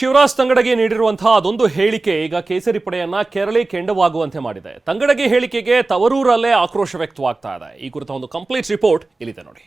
ಶಿವರಾಜ್ ತಂಗಡಗಿ ನೀಡಿರುವಂತಹ ಅದೊಂದು ಹೇಳಿಕೆ ಈಗ ಕೇಸರಿ ಪಡೆಯನ್ನ ಕೆರಳಿ ಕೆಂಡವಾಗುವಂತೆ ಮಾಡಿದೆ. ತಂಗಡಗಿ ಹೇಳಿಕೆಗೆ ತವರೂರಲ್ಲೇ ಆಕ್ರೋಶ ವ್ಯಕ್ತವಾಗ್ತಾ ಇದೆ. ಈ ಕುರಿತ ಒಂದು ಕಂಪ್ಲೀಟ್ ರಿಪೋರ್ಟ್ ಇಲ್ಲಿದೆ ನೋಡಿ.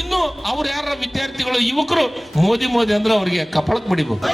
ಇನ್ನು ಅವ್ರು ಯಾರ ವಿದ್ಯಾರ್ಥಿಗಳು ಯುವಕರು ಮೋದಿ ಮೋದಿ ಅಂದ್ರೆ ಅವರಿಗೆ ಕಪಾಳಕ್ ಬಿಡಿಬೇಕು.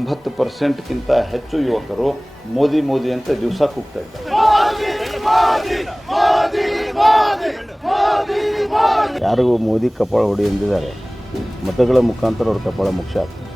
ಎಂಬತ್ತು ಪರ್ಸೆಂಟ್ಗಿಂತ ಹೆಚ್ಚು ಯುವಕರು ಮೋದಿ ಮೋದಿ ಅಂತ ದಿವಸ ಕೂಗ್ತಾ ಇದ್ದಾರೆ. ಯಾರಿಗೂ ಮೋದಿ ಕಪಾಳ ಹೊಡಿ ಎಂದಿದ್ದಾರೆ. ಮತಗಳ ಮುಖಾಂತರ ಅವ್ರ ಕಪಾಳ ಮುಖ್ಯ ಆಗ್ತದೆ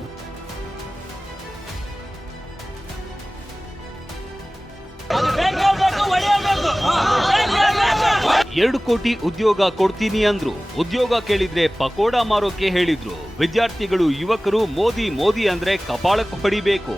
ಎರಡು ಕೋಟಿ ಉದ್ಯೋಗ ಕೊಡ್ತೀನಿ ಅಂದ್ರು. ಉದ್ಯೋಗ ಕೇಳಿದ್ರೆ ಪಕೋಡ ಮಾರೋಕೆ ಹೇಳಿದ್ರು. ವಿದ್ಯಾರ್ಥಿಗಳು ಯುವಕರು ಮೋದಿ ಮೋದಿ ಅಂದ್ರೆ ಕಪಾಳಕ್ಕೆ ಹೊಡಿಬೇಕು.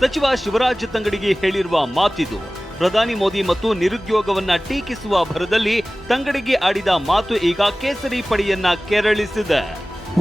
ಸಚಿವ ಶಿವರಾಜ್ ತಂಗಡಿಗೆ ಹೇಳಿರುವ ಮಾತಿದು. ಪ್ರಧಾನಿ ಮೋದಿ ಮತ್ತು ನಿರುದ್ಯೋಗವನ್ನ ಟೀಕಿಸುವ ಭರದಲ್ಲಿ ತಂಗಡಿಗೆ ಆಡಿದ ಮಾತು ಈಗ ಕೇಸರಿ ಪಡೆಯನ್ನ ಕೆರಳಿಸಿದೆ.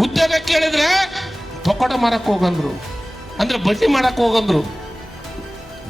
ಉದ್ಯೋಗ ಕೇಳಿದ್ರೆ ಪಕೋಡ ಮಾರಕ್ ಹೋಗಂದ್ರು, ಅಂದ್ರೆ ಬಡ್ಡಿ ಮಾಡಕ್ ಹೋಗಂದ್ರು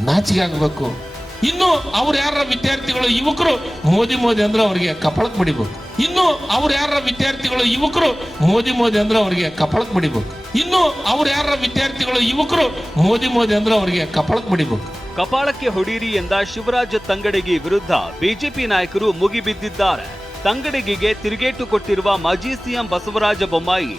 ನಾಚಿಗೆ ಆಗ್ಬೇಕು. ಇನ್ನು ಅವ್ರ ಯಾರ ವಿದ್ಯಾರ್ಥಿಗಳು ಯುವಕರು, ಮೋದಿ ಮೋದಿ ಅಂದ್ರೆ ಅವರಿಗೆ ಕಪಳಕ್ಕೆ ಬಿಡಿಬೇಕು. ಇನ್ನು ಅವ್ರು ಯಾರ ವಿದ್ಯಾರ್ಥಿಗಳು ಯುವಕರು, ಮೋದಿ ಮೋದಿ ಅಂದ್ರೆ ಅವರಿಗೆ ಕಪಳಕ್ಕೆ ಬಿಡಿಬೇಕು. ಇನ್ನು ಅವ್ರು ಯಾರ ವಿದ್ಯಾರ್ಥಿಗಳು ಯುವಕರು, ಮೋದಿ ಮೋದಿ ಅಂದ್ರೆ ಅವರಿಗೆ ಕಪಳಕ್ಕೆ ಬಿಡಿಬೇಕು. ಕಪಾಳಕ್ಕೆ ಹೊಡೀರಿ ಎಂದ ಶಿವರಾಜ್ ತಂಗಡಗಿ ವಿರುದ್ಧ ಬಿಜೆಪಿ ನಾಯಕರು ಮುಗಿಬಿದ್ದಿದ್ದಾರೆ ತಂಗಡಗಿಗೆ ತಿರುಗೇಟು ಕೊಟ್ಟಿರುವ ಮಾಜಿ ಸಿಎಂ ಬಸವರಾಜ ಬೊಮ್ಮಾಯಿ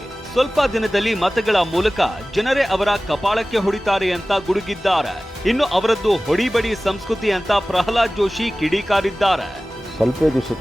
ಸ್ವಲ್ಪ ದಿನದಲ್ಲಿ ಮತಗಳ ಮೂಲಕ ಜನರೇ ಅವರ ಕಪಾಳಕ್ಕೆ ಹೊಡಿತಾರೆ ಅಂತ ಗುಡುಗಿದ್ದಾರೆ. ಇನ್ನು ಅವರದ್ದು ಹೊಡಿಬಡಿ ಸಂಸ್ಕೃತಿ ಅಂತ ಪ್ರಹ್ಲಾದ್ ಜೋಶಿ ಕಿಡಿಕಾರಿದ್ದಾರೆ. ಸ್ವಲ್ಪ ದಿವಸ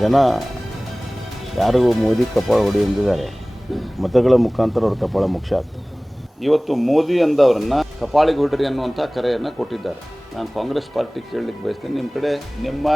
ಜನ ಯಾರಿಗೂ ಮೋದಿ ಕಪಾಳ ಹೊಡಿ ಎಂದಿದ್ದಾರೆ ಮತಗಳ ಮುಖಾಂತರ ಅವ್ರ ಕಪಾಳ ಮುಖ್ಯ ಆಗ್ತದೆ. ಇವತ್ತು ಮೋದಿ ಅಂದವರನ್ನ ಕಪಾಳಿಗೆ ಹೊಡ್ರಿ ಅನ್ನುವಂಥ ಕರೆಯನ್ನು ಕೊಟ್ಟಿದ್ದಾರೆ. ನಾನು ಕಾಂಗ್ರೆಸ್ ಪಾರ್ಟಿ ಕೇಳಲಿಕ್ಕೆ ಬಯಸ್ತೇನೆ. ನಿಮ್ಮ ಕಡೆ ನಿಮ್ಮ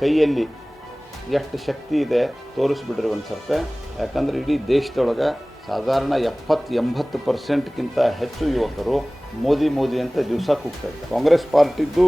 ಕೈಯಲ್ಲಿ ಎಷ್ಟು ಶಕ್ತಿ ಇದೆ ತೋರಿಸ್ಬಿಡ್ರಿ ಒಂದು ಸರ್ತೆ ಯಾಕಂದ್ರೆ ಇಡೀ ದೇಶದೊಳಗೆ ಸಾಧಾರಣ ಎಪ್ಪತ್ತು ಎಂಬತ್ತು ಪರ್ಸೆಂಟ್ಗಿಂತ ಹೆಚ್ಚು ಯುವಕರು ಮೋದಿ ಮೋದಿ ಅಂತ ದಿವಸ ಕೂಗ್ತಾ ಇದ್ದಾರೆ. ಕಾಂಗ್ರೆಸ್ ಪಾರ್ಟಿದ್ದು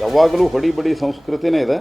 ಯಾವಾಗಲೂ ಹೊಡಿಬಡಿ ಸಂಸ್ಕೃತಿನೇ ಇದೆ.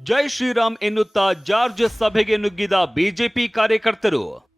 ಜೈ ಶ್ರೀರಾಮ್ ಎನ್ನುತ್ತಾ ಜಾರ್ಜ್ ಸಭೆಗೆ ನುಗ್ಗಿದ ಬಿಜೆಪಿ ಕಾರ್ಯಕರ್ತರು.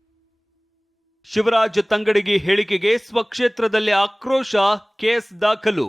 ಶಿವರಾಜ್ ತಂಗಡಗಿ ಹೇಳಿಕೆಗೆ ಸ್ವಕ್ಷೇತ್ರದಲ್ಲಿ ಆಕ್ರೋಶ ಕೇಸ್ ದಾಖಲು.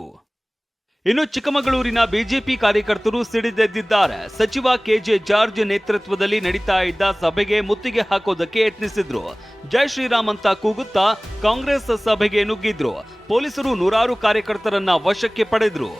ಇನ್ನು ಚಿಕ್ಕಮಗಳೂರಿನ ಬಿಜೆಪಿ ಕಾರ್ಯಕರ್ತರು ಸಿಡಿದೆದ್ದಿದ್ದಾರೆ. ಸಚಿವ ಕೆಜೆ ಜಾರ್ಜ್ ನೇತೃತ್ವದಲ್ಲಿ ನಡೀತಾ ಇದ್ದ ಸಭೆಗೆ ಮುತ್ತಿಗೆ ಹಾಕೋದಕ್ಕೆ ಯತ್ನಿಸಿದ್ರು. ಜೈ ಶ್ರೀರಾಮ್ ಅಂತ ಕೂಗುತ್ತಾ ಕಾಂಗ್ರೆಸ್ ಸಭೆಗೆ ನುಗ್ಗಿದ್ರು. ಪೊಲೀಸರು ನೂರಾರು ಕಾರ್ಯಕರ್ತರನ್ನ ವಶಕ್ಕೆ ಪಡೆದ್ರು.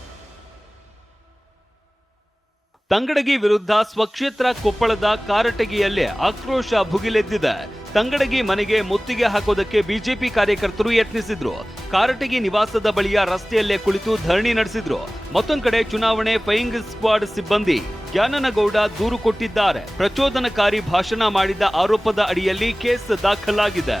ತಂಗಡಗಿ ವಿರುದ್ಧ ಸ್ವಕ್ಷೇತ್ರ ಕೊಪ್ಪಳದ ಕಾರಟಗಿಯಲ್ಲೇ ಆಕ್ರೋಶ ಭುಗಿಲೆದ್ದಿದೆ ತಂಗಡಗಿ ಮನೆಗೆ ಮುತ್ತಿಗೆ ಹಾಕೋದಕ್ಕೆ ಬಿಜೆಪಿ ಕಾರ್ಯಕರ್ತರು ಯತ್ನಿಸಿದ್ರು ಕಾರಟಗಿ ನಿವಾಸದ ಬಳಿಯ ರಸ್ತೆಯಲ್ಲೇ ಕುಳಿತು ಧರಣಿ ನಡೆಸಿದ್ರು ಮತ್ತೊಂದು ಕಡೆ ಚುನಾವಣೆ ಫೈಯಿಂಗ್ ಸ್ಕ್ವಾಡ್ ಸಿಬ್ಬಂದಿ ಜ್ಞಾನನಗೌಡ ದೂರು ಕೊಟ್ಟಿದ್ದಾರೆ ಪ್ರಚೋದನಕಾರಿ ಭಾಷಣ ಮಾಡಿದ ಆರೋಪದ ಅಡಿಯಲ್ಲಿ ಕೇಸ್ ದಾಖಲಾಗಿದೆ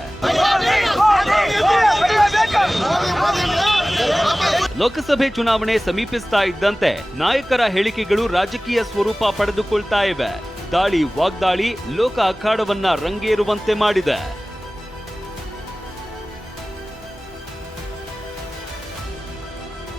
ಲೋಕಸಭೆ ಚುನಾವಣೆ ಸಮೀಪಿಸ್ತಾ ಇದ್ದಂತೆ ನಾಯಕರ ಹೇಳಿಕೆಗಳು ರಾಜಕೀಯ ಸ್ವರೂಪ ಪಡೆದುಕೊಳ್ತಾ ಇವೆ. ದಾಳಿ ವಾಗ್ದಾಳಿ, ಲೋಕ ಅಖಾಡವನ್ನ ರಂಗೇರುವಂತೆ ಮಾಡಿದೆ.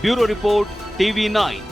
Bureau report, TV nine.